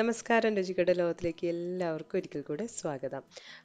നമസ്കാരം രുചികളുടെ ലോകത്തിലേക്ക് എല്ലാവർക്കും ഒരിക്കൽ കൂടെ സ്വാഗതം.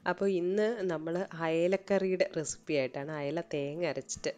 അപ്പോൾ ഇന്ന് നമ്മൾ അയലക്കറിയുടെ റെസിപ്പി ആയിട്ടാണ് അയല തേങ്ങ അരച്ചിട്ട്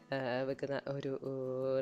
വെക്കുന്ന ഒരു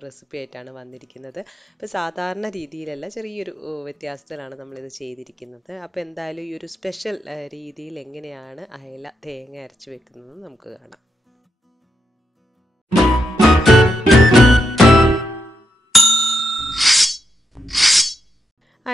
റെസിപ്പി ആയിട്ടാണ് വന്നിരിക്കുന്നത്. ഇപ്പോൾ സാധാരണ രീതിയിലല്ല ചെറിയൊരു വ്യത്യാസത്തിലാണ് നമ്മളിത് ചെയ്തിരിക്കുന്നത്. അപ്പോൾ എന്തായാലും ഈ ഒരു സ്പെഷ്യൽ രീതിയിൽ എങ്ങനെയാണ് അയല തേങ്ങ അരച്ച് വെക്കുന്നത് നമുക്ക് കാണാം.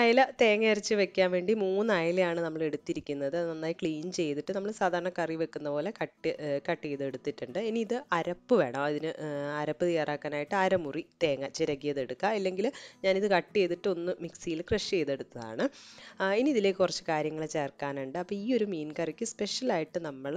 അയല തേങ്ങ അരച്ച് വെക്കാൻ വേണ്ടി മൂന്ന് അയലയാണ് നമ്മൾ എടുത്തിരിക്കുന്നത്. നന്നായി ക്ലീൻ ചെയ്തിട്ട് നമ്മൾ സാധാരണ കറി വെക്കുന്ന പോലെ കട്ട് കട്ട് ചെയ്ത് എടുത്തിട്ടുണ്ട് ഇനി ഇത് അരപ്പ് വേണം. അതിന് അരപ്പ് തയ്യാറാക്കാനായിട്ട് അരമുറി തേങ്ങ ചിരകിയത് എടുക്കുക അല്ലെങ്കിൽ ഞാനിത് കട്ട് ചെയ്തിട്ട് ഒന്ന് മിക്സിയിൽ ക്രഷ് ചെയ്തെടുത്തതാണ്. ഇനി ഇതിലേക്ക് കുറച്ച് കാര്യങ്ങൾ ചേർക്കാനുണ്ട്. അപ്പോൾ ഈ ഒരു മീൻ കറിക്ക് സ്പെഷ്യലായിട്ട് നമ്മൾ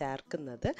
ചേർക്കുന്നത്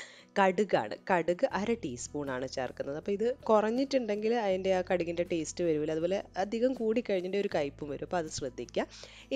കടുകാണ്. കടുക് അര ടീസ്പൂണാണ് ചേർക്കുന്നത്. അപ്പോൾ ഇത് കുറഞ്ഞിട്ടുണ്ടെങ്കിൽ അതിന്റെ ആ കടുകിന്റെ ടേസ്റ്റ് വരില്ല അതുപോലെ അധികം കൂടി കഴിഞ്ഞിട്ട് ഒരു കയ്പും വരും. അപ്പോൾ അത് ശ്രദ്ധിക്കുക.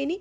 ഇനി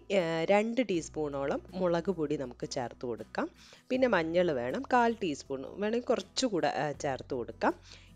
രണ്ട് ടീസ്പൂണോളം മുളക് പൊടി നമുക്ക് ചേർത്ത് കൊടുക്കാം. പിന്നെ മഞ്ഞൾ വേണം കാൽ ടീസ്പൂൺ വേണമെങ്കിൽ കുറച്ചുകൂടെ ചേർത്ത് കൊടുക്കാം.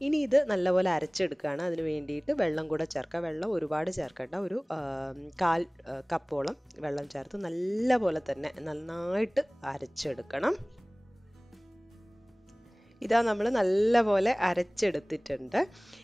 ഇനി ഇത് നല്ലപോലെ അരച്ചെടുക്കുകയാണ്. അതിന് വേണ്ടിയിട്ട് വെള്ളം കൂടെ ചേർക്കുക വെള്ളം ഒരുപാട് ചേർക്കേണ്ട. ഒരു കാൽ കപ്പോളം വെള്ളം ചേർത്ത് നല്ലപോലെ തന്നെ നന്നായിട്ട് അരച്ചെടുക്കണം. ഇതാ നമ്മൾ നല്ലപോലെ അരച്ചെടുത്തിട്ടുണ്ട്.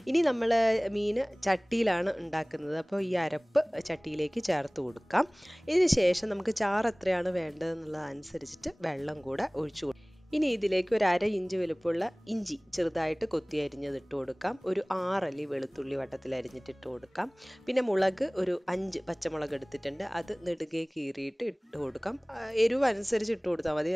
ഇനി നമ്മൾ മീൻ ചട്ടിയിലാണ് ഉണ്ടാക്കുന്നത്. അപ്പോൾ ഈ അരപ്പ് ചട്ടിയിലേക്ക് ചേർത്ത് കൊടുക്കാം. ഇതിന് ശേഷം നമുക്ക് ചാറ് എത്രയാണ് വേണ്ടതെന്നുള്ളത് അനുസരിച്ചിട്ട് വെള്ളം കൂടെ ഒഴിച്ചു കൊടുക്കാം. ഇനി ഇതിലേക്ക് ഒരു അര ഇഞ്ച് വലുപ്പമുള്ള ഇഞ്ചി ചെറുതായിട്ട് കൊത്തി അരിഞ്ഞത് ഇട്ട് കൊടുക്കാം. ഒരു ആറല്ലി വെളുത്തുള്ളി വട്ടത്തിൽ അരിഞ്ഞിട്ട് ഇട്ട് കൊടുക്കാം. പിന്നെ മുളക് ഒരു അഞ്ച് പച്ചമുളക് എടുത്തിട്ടുണ്ട്. അത് നെടുകെ കീറിയിട്ട് ഇട്ട് കൊടുക്കാം. എരിവ് അനുസരിച്ച് ഇട്ട് കൊടുത്താൽ മതി.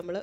നമ്മൾ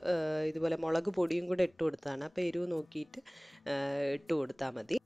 ഇതുപോലെ മുളക് പൊടിയും കൂടെ ഇട്ട് കൊടുത്താണ് അപ്പോൾ എരിവ് നോക്കിയിട്ട് ഇട്ട് കൊടുത്താൽ മതി.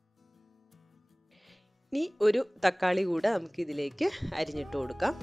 ഇനി ഒരു തക്കാളി കൂടെ നമുക്ക് ഇതിലേക്ക് അരിഞ്ഞിട്ട് കൊടുക്കാം.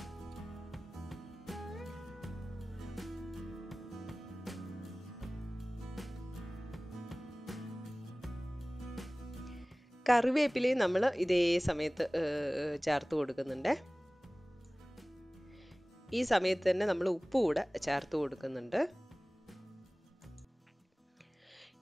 കറിവേപ്പിലയും നമ്മൾ ഇതേ സമയത്ത് ചേർത്ത് കൊടുക്കുന്നുണ്ട്. ഈ സമയത്ത് തന്നെ നമ്മൾ ഉപ്പ് കൂടെ ചേർത്ത് കൊടുക്കുന്നുണ്ട്.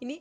ഇനി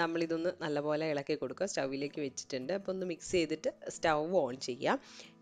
നമ്മളിതൊന്ന് നല്ലപോലെ ഇളക്കി കൊടുക്കുക. സ്റ്റൗവിലേക്ക് വെച്ചിട്ടുണ്ട്. അപ്പോൾ ഒന്ന് മിക്സ് ചെയ്തിട്ട് സ്റ്റൗ ഓൺ ചെയ്യാം.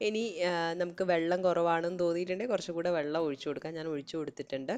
ഇനി നമുക്ക് വെള്ളം കുറവാണെന്ന് തോന്നിയിട്ടുണ്ടെങ്കിൽ കുറച്ചും കൂടെ വെള്ളം ഒഴിച്ചു കൊടുക്കാം. ഞാൻ ഒഴിച്ചു കൊടുത്തിട്ടുണ്ട്.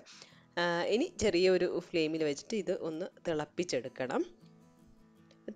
ഇനി ചെറിയൊരു ഫ്ലെയിമിൽ വെച്ചിട്ട് ഇത് ഒന്ന് തിളപ്പിച്ചെടുക്കണം.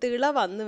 തിള വന്ന്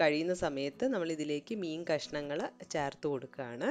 കഴിയുന്ന സമയത്ത് നമ്മൾ ഇതിലേക്ക് മീൻ കഷ്ണങ്ങൾ ചേർത്ത് കൊടുക്കുകയാണ്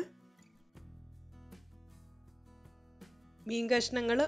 മീൻ കഷ്ണങ്ങൾ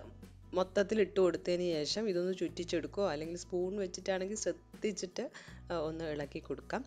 മൊത്തത്തിൽ ഇട്ട് കൊടുത്തതിന് ശേഷം ഇതൊന്ന് ചുറ്റിച്ചെടുക്കുക അല്ലെങ്കിൽ സ്പൂൺ വെച്ചിട്ടാണെങ്കിൽ ശ്രദ്ധിച്ചിട്ട് ഒന്ന് ഇളക്കി കൊടുക്കാം.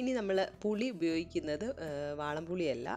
ഇനി നമ്മൾ പുളി ഉപയോഗിക്കുന്നത് വാളംപുളിയല്ല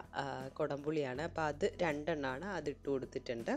കുടംപുളിയാണ്. അപ്പോൾ അത് രണ്ടെണ്ണമാണ് അത് ഇട്ട് കൊടുത്തിട്ടുണ്ട്.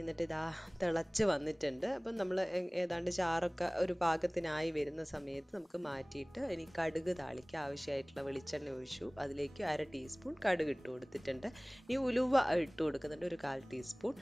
എന്നിട്ട് ഇതാ തിളച്ച് വന്നിട്ടുണ്ട്. അപ്പം നമ്മൾ ഏതാണ്ട് ചാറൊക്കെ ഒരു പാകത്തിനായി വരുന്ന സമയത്ത് നമുക്ക് മാറ്റിയിട്ട് ഇനി കടുക് താളിക്ക് ആവശ്യമായിട്ടുള്ള വെളിച്ചെണ്ണ ഒഴിച്ചു. അതിലേക്ക് അര ടീസ്പൂൺ കടുക് ഇട്ട് കൊടുത്തിട്ടുണ്ട്. ഇനി ഉലുവ ഇട്ട് കൊടുക്കുന്നുണ്ട് ഒരു കാൽ ടീസ്പൂൺ.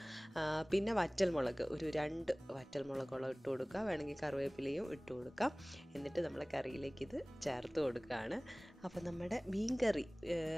പിന്നെ വറ്റൽമുളക് ഒരു രണ്ട് വറ്റൽമുളകോളം ഇട്ട് കൊടുക്കുക. വേണമെങ്കിൽ കറിവേപ്പിലയും ഇട്ട് കൊടുക്കാം. എന്നിട്ട് നമ്മൾ കറിയിലേക്ക് ഇത് ചേർത്ത് കൊടുക്കുകയാണ്. അപ്പം നമ്മുടെ മീൻ കറി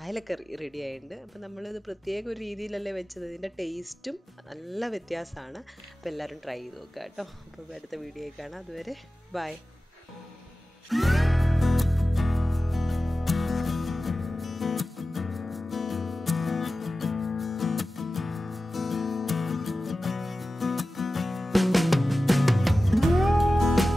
അയലക്കറി റെഡി ആയിട്ടുണ്ട്. അപ്പം നമ്മളിത് പ്രത്യേക ഒരു രീതിയിലല്ലേ വെച്ചത്. ഇതിന്റെ ടേസ്റ്റും നല്ല വ്യത്യാസമാണ് അപ്പോൾ എല്ലാവരും ട്രൈ ചെയ്ത് നോക്കുക കേട്ടോ അപ്പോൾ അടുത്ത വീഡിയോ കാണാം. അതുവരെ ബൈ